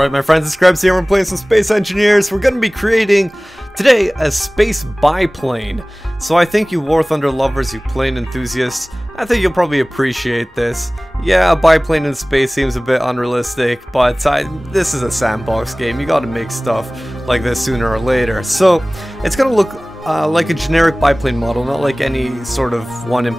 Alright my friends, it's Krebs here, we're playing some Space Engineers. We're going to be creating, today, a space biplane. So I think you War Thunder lovers, you plane enthusiasts, I think you'll probably appreciate this. Yeah, a biplane in space seems a bit unrealistic, but I, this is a sandbox game, you gotta make stuff like this sooner or later. So, it's gonna look uh, like a generic biplane model, not like any sort of one in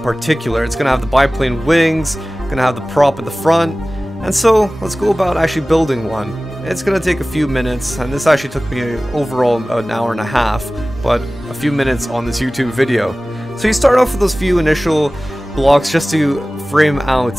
particular. It's gonna have the biplane wings, gonna have the prop at the front, and so, let's go about actually building one. It's gonna take a few minutes, and this actually took me overall an hour and a half, but a few minutes on this YouTube video. So you start off with those few initial blocks just to frame out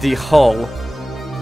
the hull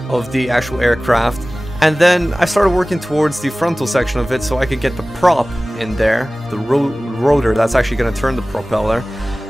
of the actual aircraft, and then I started working towards the frontal section of it so I could get the prop in there, the ro rotor that's actually gonna turn the propeller,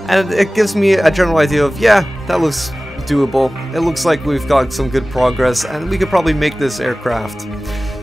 and it gives me a general idea of, yeah, that looks doable. It looks like we've got some good progress and we could probably make this aircraft.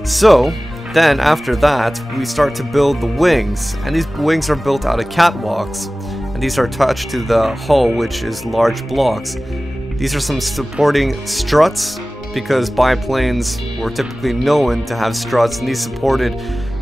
So, then after that, we start to build the wings, and these wings are built out of catwalks, and these are attached to the hull, which is large blocks. These are some supporting struts, because biplanes were typically known to have struts, and these supported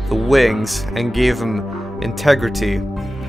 the wings and gave them integrity,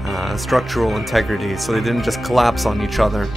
uh, structural integrity, so they didn't just collapse on each other.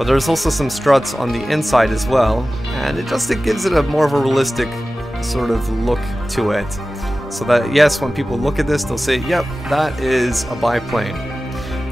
But there's also some struts on the inside as well, and it just it gives it a more of a realistic sort of look to it. So that, yes, when people look at this, they'll say, yep, that is a biplane.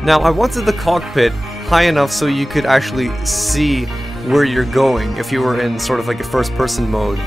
Now, I wanted the cockpit high enough so you could actually see where you're going if you were in sort of like a first-person mode.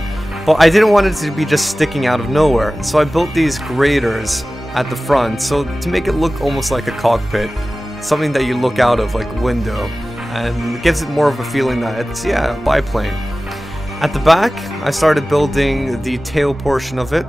But I didn't want it to be just sticking out of nowhere, so I built these graters at the front, so to make it look almost like a cockpit, something that you look out of, like a window and it gives it more of a feeling that it's, yeah, a biplane. At the back, I started building the tail portion of it,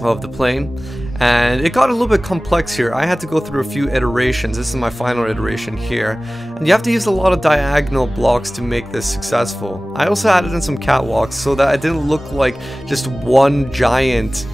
of the plane, and it got a little bit complex here. I had to go through a few iterations. This is my final iteration here. And you have to use a lot of diagonal blocks to make this successful. I also added in some catwalks so that it didn't look like just one giant,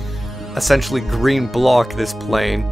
essentially green block, this plane.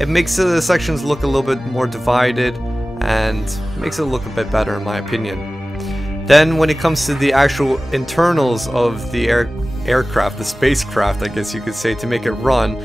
It makes the sections look a little bit more divided and makes it look a bit better in my opinion. Then when it comes to the actual internals of the air aircraft, the spacecraft I guess you could say, to make it run,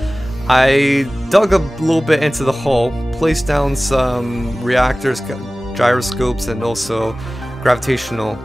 I dug a little bit into the hull, placed down some reactors, gyroscopes, and also gravitational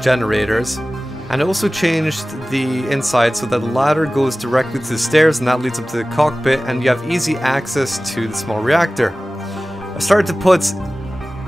generators. And I also changed the inside so that the ladder goes directly to the stairs and that leads up to the cockpit and you have easy access to the small reactor. I started to put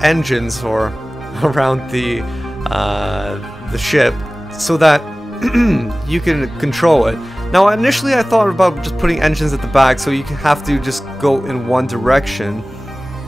engines or around the uh, the ship so that you can control it. Now initially I thought about just putting engines at the back so you have to just go in one direction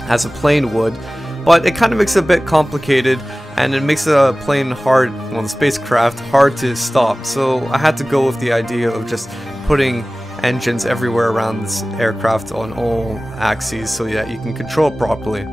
as a plane would but it kind of makes it a bit complicated and it makes a plane hard, well the spacecraft, hard to stop so I had to go with the idea of just putting engines everywhere around this aircraft on all axes so that you can control properly.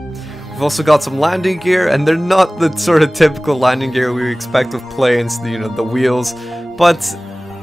We've also got some landing gear, and they're not the sort of typical landing gear we expect of planes, you know, the wheels, but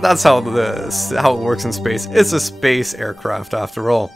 that's how the how it works in space. It's a space aircraft after all.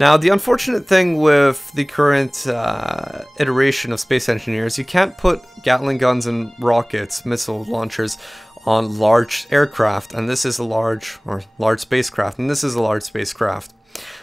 Now, the unfortunate thing with the current uh, iteration of Space Engineers, you can't put Gatling guns and rockets, missile launchers, on large aircraft, and this is a large, or large spacecraft, and this is a large spacecraft.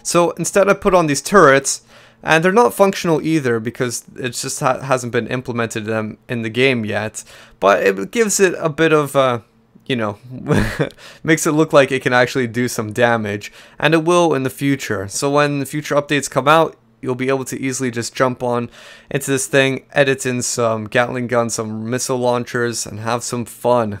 So instead I put on these turrets, and they're not functional either because it just ha hasn't been implemented um, in the game yet. But it gives it a bit of, uh, you know, makes it look like it can actually do some damage. And it will in the future. So when future updates come out, you'll be able to easily just jump on into this thing, edit in some Gatling guns, some missile launchers, and have some fun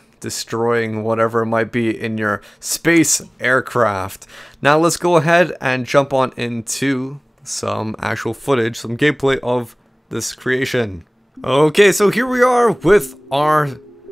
destroying whatever might be in your space aircraft. Now let's go ahead and jump on into some actual footage, some gameplay of this creation. Okay, so here we are with our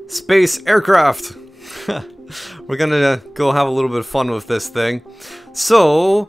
space aircraft. We're gonna go have a little bit of fun with this thing. So,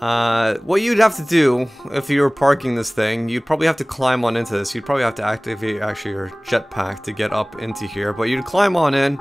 uh, what you'd have to do if you were parking this thing, you'd probably have to climb on into this. You'd probably have to activate actually your jetpack to get up into here, but you'd climb on in,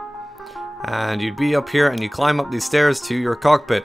and you'd be up here, and you climb up these stairs to your cockpit.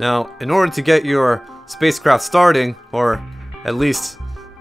Now, in order to get your spacecraft starting, or at least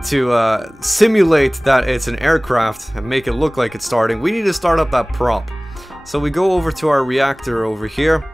to uh, simulate that it's an aircraft and make it look like it's starting, we need to start up that prop. So we go over to our reactor over here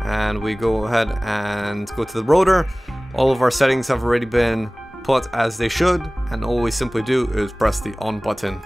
and we go ahead and go to the rotor. All of our settings have already been put as they should and all we simply do is press the on button.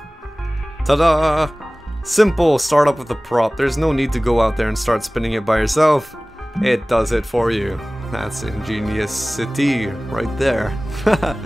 Ta-da! Simple startup with the prop. There's no need to go out there and start spinning it by yourself. It does it for you. That's ingenious city right there.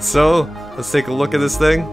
so, let's take a look at this thing.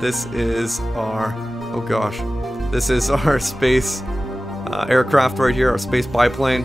This is our, oh gosh, this is our space uh, aircraft right here, our space biplane.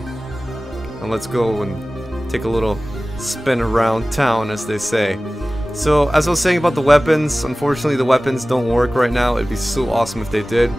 And let's go and take a little spin around town, as they say. So, as I was saying about the weapons, unfortunately the weapons don't work right now. It'd be so awesome if they did.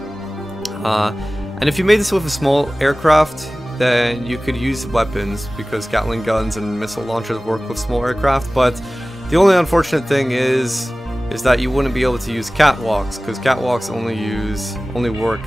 Uh, and if you made this with a small aircraft, then you could use weapons because Gatling guns and missile launchers work with small aircraft. But the only unfortunate thing is, is that you wouldn't be able to use catwalks because catwalks only use only work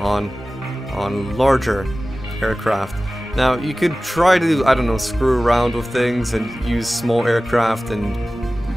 on on larger aircraft. Now you could try to I don't know screw around with things and use small aircraft and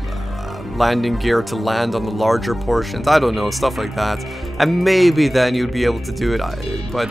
uh, landing gear to land on the larger portions. I don't know stuff like that, and maybe then you'd be able to do it. But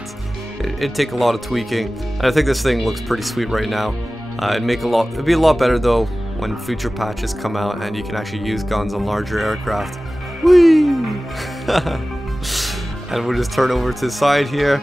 it'd take a lot of tweaking. And I think this thing looks pretty sweet right now. Uh, it'd make a lot. It'd be a lot better though when future patches come out and you can actually use guns on larger aircraft. Whee! and we'll just turn over to the side here.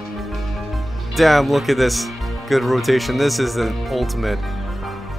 Damn! Look at this good rotation. This is the ultimate,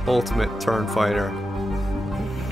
ultimate turn fighter.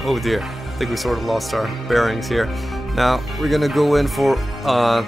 Oh dear. I think we sort of lost our bearings here. Now we're gonna go in for uh,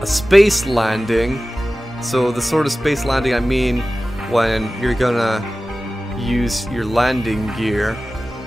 a space landing so the sort of space landing I mean when you're gonna use your landing gear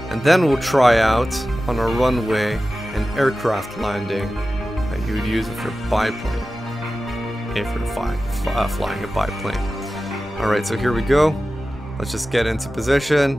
and then we'll try out on a runway an aircraft landing that you would use with your biplane if you're fly, uh, flying a biplane. Alright, so here we go. Let's just get into position.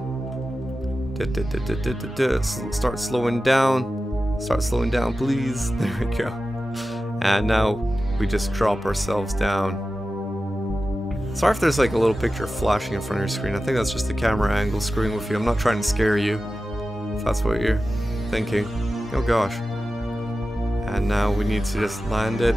Start slowing down. Start slowing down, please. There we go. And now we just drop ourselves down. Sorry if there's like a little picture flashing in front of your screen. I think that's just the camera angle screwing with you. I'm not trying to scare you. If that's what you're thinking. Oh gosh. And now we need to just land it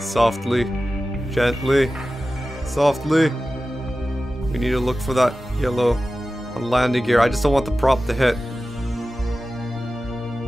softly, gently, softly. We need to look for that yellow landing gear. I just don't want the prop to hit.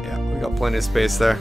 Yeah, we got plenty of space there.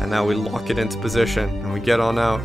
And now we lock it into position and we get on out.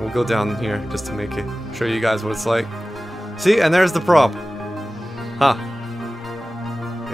We'll go down here just to make it show you guys what it's like. See, and there's the prop. Huh.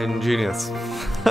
Ingenious.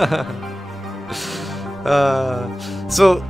uh, so,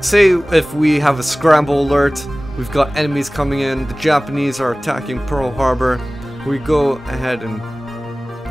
say if we have a scramble alert, we've got enemies coming in, the Japanese are attacking Pearl Harbor, we go ahead and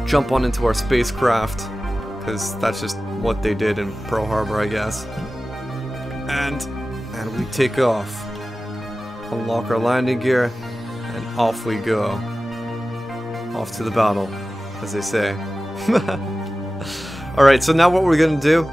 jump on into our spacecraft, because that's just what they did in Pearl Harbor, I guess. And, and we take off unlock our landing gear, and off we go. Off to the battle, as they say. Alright, so now what we're gonna do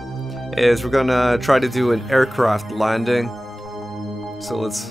is we're gonna try to do an aircraft landing. So let's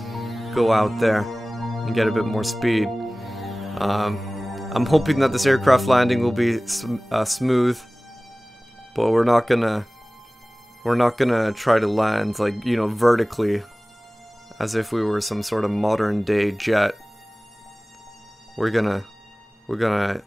go out there and get a bit more speed. Um, I'm hoping that this aircraft landing will be sm uh, smooth, but we're not gonna we're not gonna try to land like you know vertically as if we were some sort of modern day jet. We're gonna we're gonna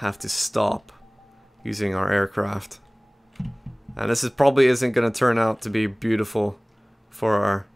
have to stop using our aircraft. And this is probably isn't gonna turn out to be beautiful for our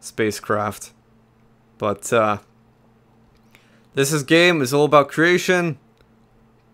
spacecraft. But uh, this is game is all about creation,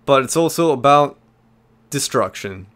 but it's also about destruction.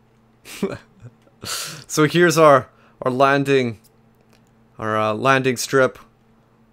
so here's our our landing our uh, landing strip.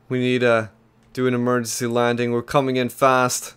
We need to do an emergency landing. We're coming in fast.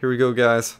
Here we go, guys.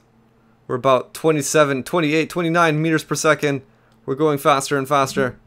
We're about 27, 28, 29 meters per second. We're going faster and faster.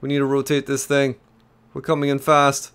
We need to rotate this thing. We're coming in fast.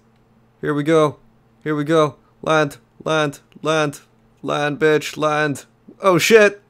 Here we go. Here we go. Land, land, land, land, bitch, land. Oh shit!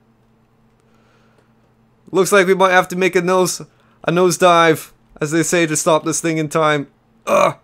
Looks like we might have to make a nose, a nose dive as they say to stop this thing in time. Ugh.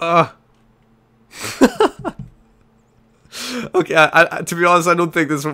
Ugh. okay, I, I, to be honest, I don't think this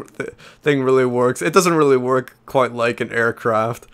thing really works. It doesn't really work quite like an aircraft.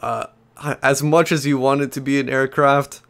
Uh, as much as you want it to be an aircraft,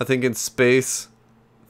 I think in space,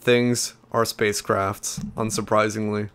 things are spacecrafts, unsurprisingly.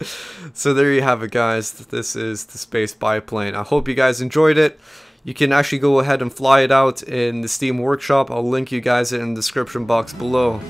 so there you have it guys, this is the space biplane. I hope you guys enjoyed it. You can actually go ahead and fly it out in the Steam Workshop. I'll link you guys in the description box below.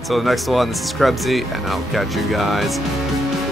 Until the next one, this is Krebsy, and I'll catch you guys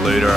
later.